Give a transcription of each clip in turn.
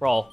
Roll.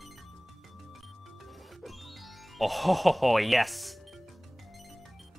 Oh, yes.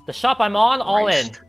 The shop I'm on, all in. Christ.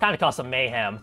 Kind of cause some mayhem.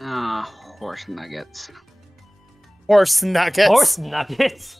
Ah, horse nuggets. Horse nuggets. Horse nuggets.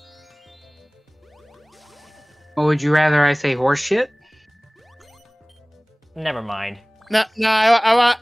Well, would you rather I say horse shit? Never mind. No, no, I, I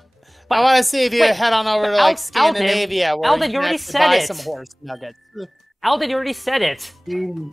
want. I want to see if you Wait, head on over to like Al- Alden- Scandinavia, where Alden, you you can already actually said buy it. some horse nuggets. Alden, you already said it. Mm.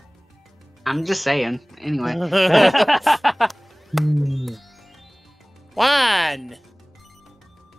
I'm just saying. Anyway. One.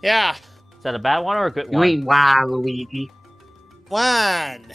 Yeah, Is that a bad one or a good You one? ain't wow, Luigi. one.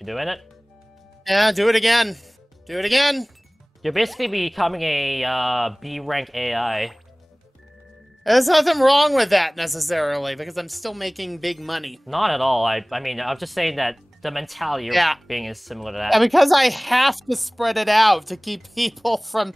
You doing it? Yeah, do it again. Do it again. You're basically becoming a uh, B rank AI. There's nothing wrong with that necessarily because I'm still making big money. Not at all. I I mean, I'm just saying that the mentality you're Yeah. being is similar to that. And because I have to spread it out to keep people from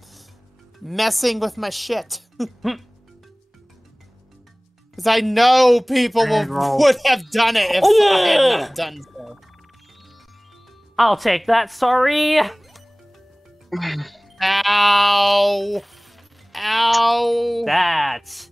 messing with my shit. Because I know people will, would have done it if Oh, I had not done so. I'll take that. Sorry. Ow! Ow! That.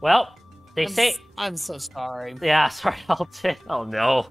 Well, they I'm, say. s- I'm so sorry. Yeah, sorry. I'll take. Oh no.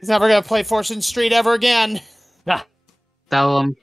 He's never gonna play Fortune Street ever again. Ah, Tell him.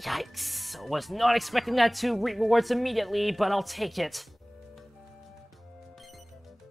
yikes! I was not expecting that to reap rewards immediately, but I'll take it.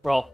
Roll.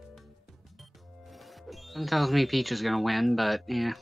Someone tells me Peach is gonna win, but yeah.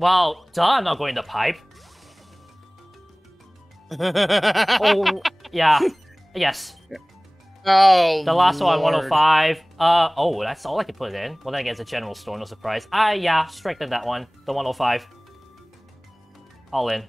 Well, duh, I'm not going to pipe. Oh, yeah. Yes. oh, The last one, Lord. 105. Uh, oh, that's all I can put in. Well, then again, it's a general store, no surprise. Ah, yeah, strengthen that one. The 105. All in.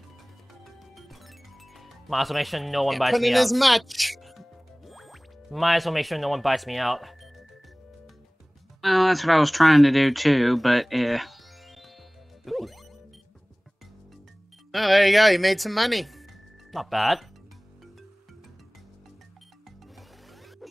Might as well make sure no one Can't bites me in out. as much. Might as well make sure no one bites me out. Well, that's what I was trying to do too, but yeah. Ooh, Oh, there you go. You made some money. not bad.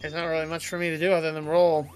There's not really much for me to do other than roll.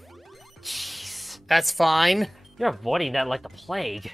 Jeez. That's fine. You're avoiding that like the plague.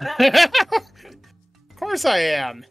of course I am.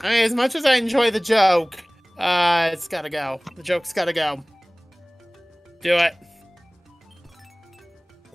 I mean, as much as I enjoy the joke, uh, it's gotta go. The joke's gotta go. Do it.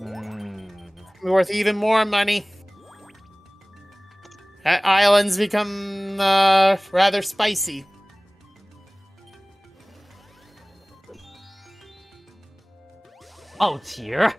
Mm. Worth even more money. That island's become uh, rather spicy. Oh dear.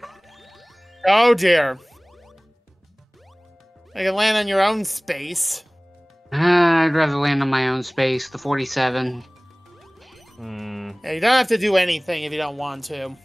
Oh dear. I can land on your own space. Uh, I'd rather land on my own space, the 47. Hmm. Yeah, you don't have to do anything if you don't want to.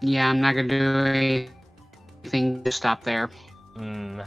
Yeah, I'm not gonna do anything to stop there. Hmm.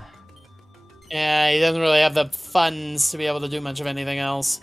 Yeah, he doesn't really have the funds to be able to do much of anything else.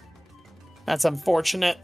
That's unfortunate.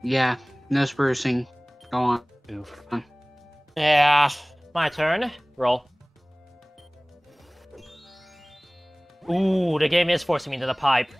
Yeah, no sprucing. Go on. Oof. Yeah. My turn. Roll. Ooh, the game is forcing me into the pipe.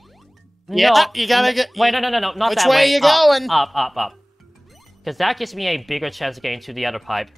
Yeah, no, you gotta get- Wait, no, no, no, no, not Which that way Which way. you Up, going? Up, up, up. Because that gives me a bigger chance of getting to the other pipe.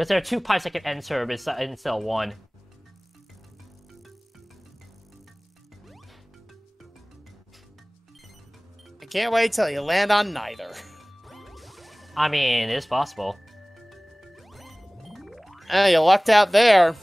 Because there are two pipes I can enter bes- instead of one. I can't wait till you land on neither. I mean, it's possible. Uh, you lucked out there,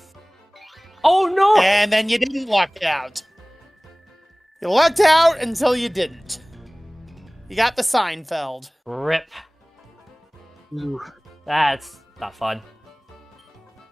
Oh no! and then you didn't luck out. You lucked out until you didn't. You got the Seinfeld. Rip. Ooh. That's not fun.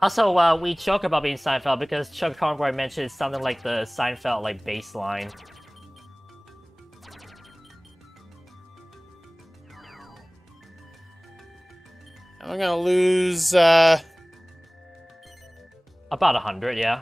Also, uh, we joke about being Seinfeld because Chuck Conroy mentioned something like the Seinfeld like baseline. I'm gonna lose. uh... About a hundred, yeah.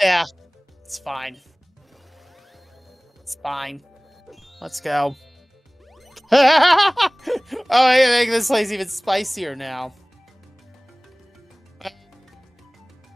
Yeah, it's fine. It's fine. Let's go. oh, I make this place even spicier now.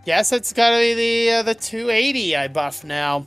Guess it's gotta be the uh, the 280 I buff now.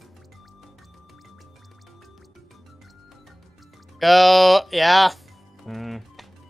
Oh, yeah. Hmm.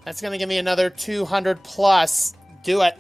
That's gonna give me another 200 plus. Do it.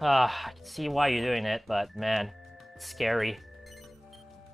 Ah, I can see why you're doing it, but man, it's scary.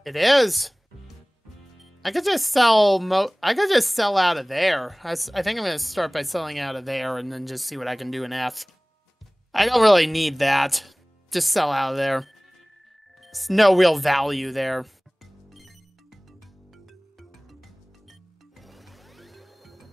It is. I could just sell mo- I could just sell out of there. I, s- I think I'm gonna start by selling out of there and then just see what I can do in F. I don't really need that. Just sell out of there. There's no real value there.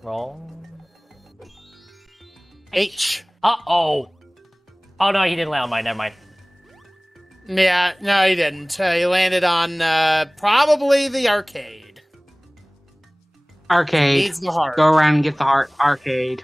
Wrong. H. Uh oh. Oh no, he didn't land on mine. Never mind. Yeah, no, he didn't. Uh, he landed on uh, probably the arcade. Arcade. Needs the heart. Go around and get the heart. Arcade.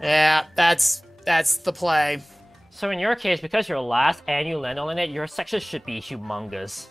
Yeah, that's that's the play. So in your case, because you're last and you land on it, your section should be humongous.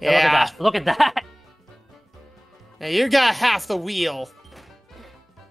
Yeah, Yeah, Look at that. Look at that. Yeah, you got half the wheel.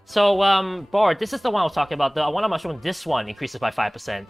So, um, Bard, this is the one I was talking about. The one I'm showing this one increases by 5%.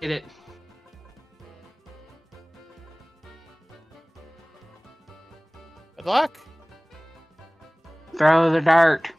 Hit it. Good luck. Throw the dart.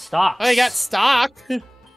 Stocks. Oh, you got stock.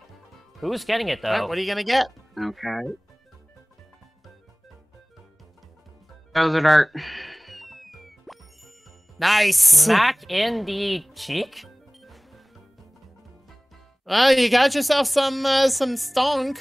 Who's getting it, though? Alright, what are you gonna get? Okay. Throw the dart. Nice. Smack in the cheek? Well, you got yourself some uh, some stonk.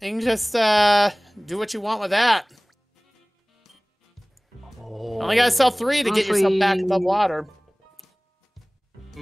You can just uh, do what you want with that. Oh. Only gotta sell three to get yourself back above Honestly- water.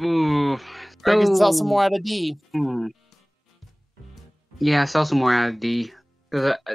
Ooh. Or you can sell some more out of D. Hmm. Yeah, sell some more out of D. Because uh,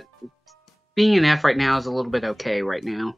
being an F right now is a little bit okay right now.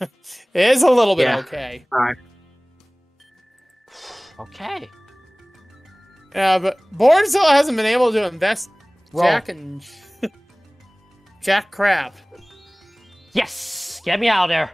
It is a little bit Yeah. okay. Okay. Yeah, but Board still hasn't been able to invest Roll. Jack and Jack crap. Yes! Get me out of there.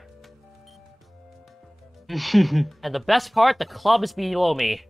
And the best part, the club is below me.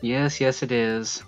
yes, yes, it is.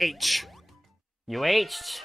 H. You H.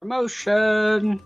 Promotion.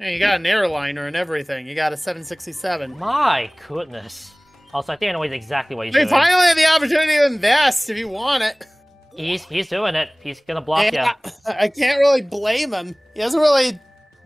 Yeah, you got an airliner and everything. You got a 767. My goodness. Also, I think I know exactly what he's You doing. We finally have the opportunity to invest if you want it. He's he's doing it. He's gonna block Yeah, you. I can't really blame him. He doesn't really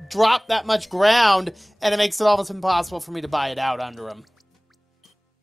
drop that much ground, and it makes it almost impossible for me to buy it out under him.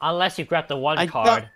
Unless you grab the one I card.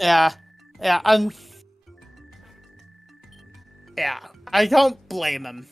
Yeah, yeah, I'm. Yeah, I don't blame him.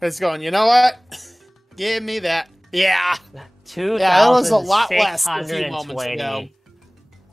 It's going. You know what? Give me that. Yeah, Two Yeah, that was a lot less a few moments ago.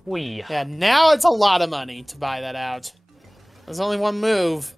Wee. yeah. Now it's a lot of money to buy that out. There's only one move.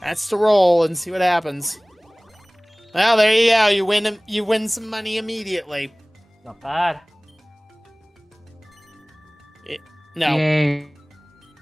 That's to roll and see what happens. Well, there you go. You win. You win some money immediately. Not bad. No. Yay.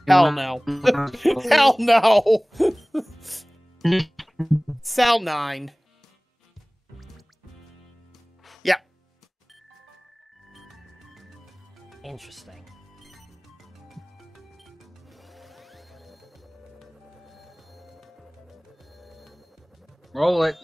Hell no. Hell no. Cell nine. Interesting. Roll it.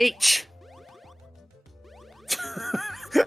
H.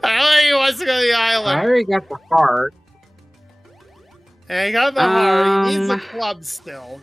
I know he wants to go to the island. I already got the heart. And he got the heart. He needs the Um, club still.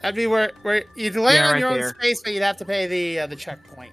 That'd be where where you'd land Yeah, on right your own there. space, but you'd have to pay the uh, the checkpoint.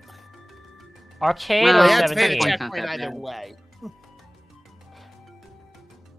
Arcade Well, Well, or you have to pay the 17? check- checkpoint not either bad. way.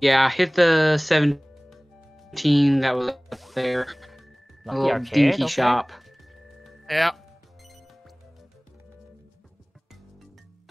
Yeah, I hit the 17 that was up there. Not a the little arcade. dinky okay. shop. Yeah.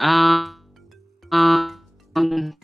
Um, um,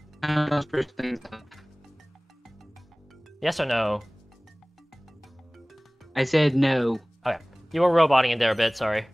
those first things up. Yes or no? I said no. Okay. You were roboting in there a bit. Sorry.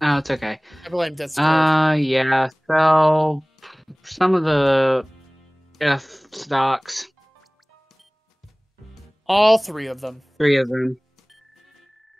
Oh, it's okay. I blame Discord. Uh, yeah. So, some of the F stocks. All three of them. Three of them.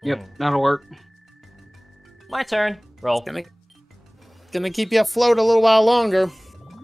Yep, Hmm. that'll work. My turn. Roll. Gonna, gonna keep you afloat a little while longer.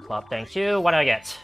Club, thank you. What do I get?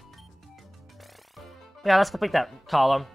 Yeah, let's complete that column.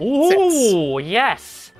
Ooh, yes!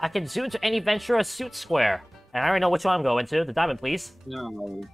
I can zoom to any Ventura suit square. And I already know which one I'm going to. The diamond, please. No.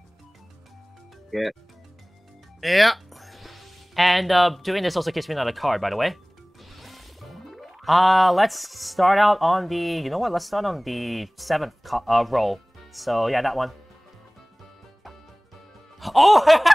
Yeah. Yeah. And uh, doing this also gives me another card, by the way. Uh, let's start out on the... You know what? Let's start on the seventh co- uh, roll. So, yeah, that one. Oh!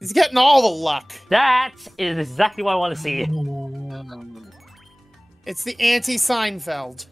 He's getting all the luck. that is exactly what I want to see. It's the anti Seinfeld.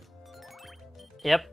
Yep.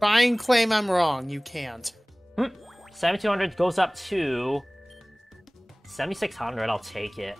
Try and claim I'm wrong. You can't. Hmm. 7200 goes up to 7600. I'll take it.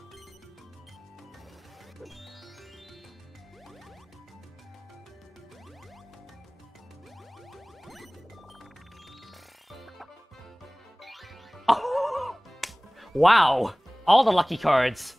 Oh! Wow! All the lucky cards.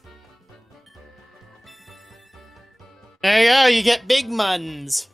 There you go. You get big muns.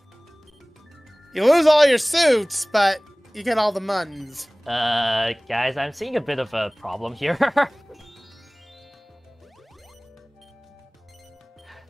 You lose all your suits, but you get all the muns. Uh, guys, I'm seeing a bit of a problem here.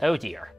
oh dear.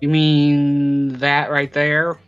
You mean that right there?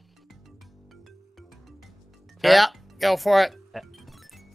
Yeah. Go for it.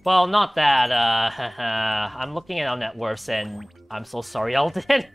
Well, not that, uh, I'm looking at our net worths and I'm so sorry, Alden.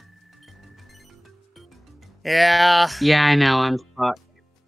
Yeah. Yeah, I know. I'm fucked.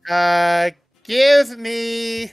Uh, give me.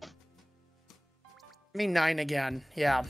Give me nine again. Yeah.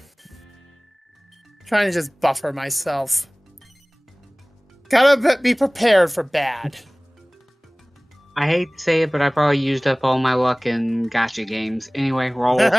Trying to just buffer myself. Gotta be- be prepared for bad. I hate to say it, but I probably used up all my luck in gotcha games. Anyway, roll.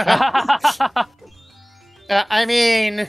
Uh, I mean,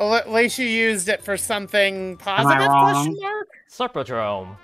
well, at least you used it for something positive? wrong? Question mark. Slurpodrome.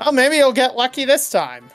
Oh, maybe you'll get lucky this time.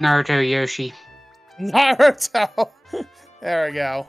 Naruto Yoshi. Naruto. there we go.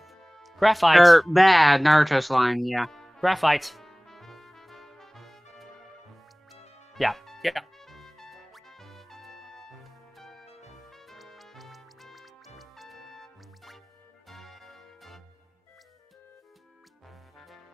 Graphite. Or bad Naruto slime, yeah. Graphite. Yeah. Yeah.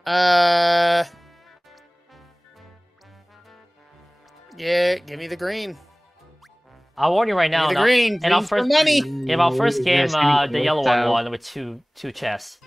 Uh. Yeah, give me the green. I'll warn you right Give now. me the now- green. in our Green for first- money. In our first game, that's uh, the cool, yellow one won with two two chests.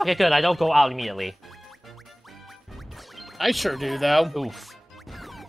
Okay, good. I don't go out immediately. I sure do, though. Oof.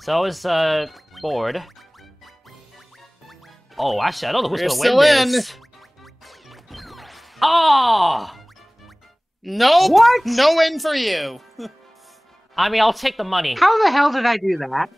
So is uh bored. Oh, actually, I don't know who's You're gonna still win in. this. Oh! Nope. What? No win for you. I mean, I'll take the money. How the hell did I do that?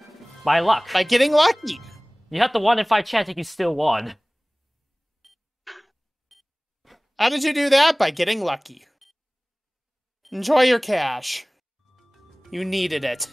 By luck. By getting lucky. You had the one in five chance, and you still won. How did you do that? By getting lucky. Enjoy your cash. You needed it.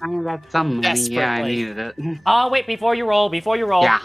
I mean, that's some money. Yeah, I needed it. Oh, wait, before you roll, before you roll. Yeah.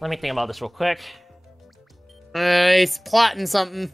Let me think about this real quick. Uh, he's plotting something.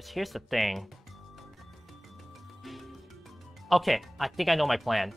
Because here's the thing. Okay, I think I know my plan.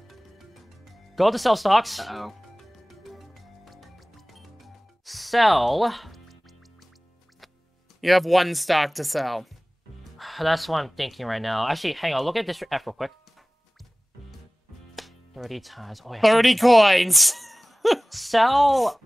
Go to sell stocks. Uh-oh. Sell. You have one stock to sell. That's what I'm thinking right now. Actually, hang on. Look at District F real quick. 30 times. Oh, yeah. 30 coins. Sell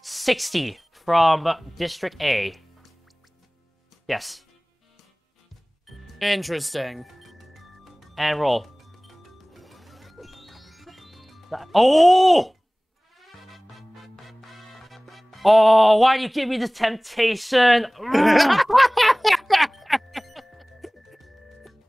60 from District A. Yes. Interesting. And roll. Oh! Oh, why do you give me this temptation?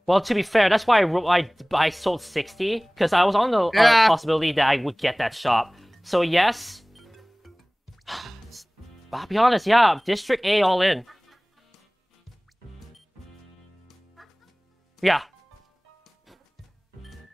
Well, to be fair, that's why I, I, I sold 60, because I was on the uh, Yeah. possibility that I would get that shop. So yes, I'll be honest, yeah, District A all in. Yeah.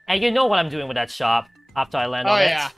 And you know what I'm doing with that shop after I land Oh on yeah. it.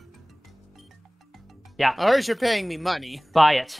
Yeah, Of course, you're paying me money, buy it.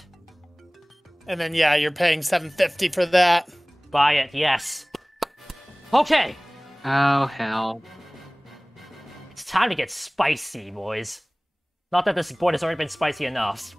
and then yeah, you're paying seven fifty for that. Buy it, yes. Okay, Oh hell. it's time to get spicy, boys. Not that this board has already been spicy enough.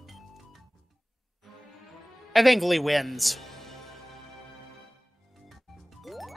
I think Lee wins.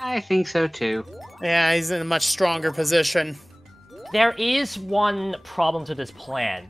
I think so too. Yeah, he's in a much stronger position. There is one problem to this plan.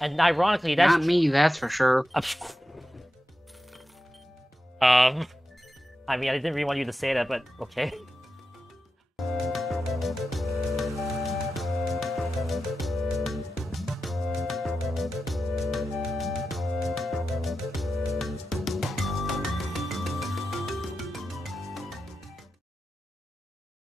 And ironically, that's Not me, that's for sure. um. I mean, I didn't really want you to say that, but okay.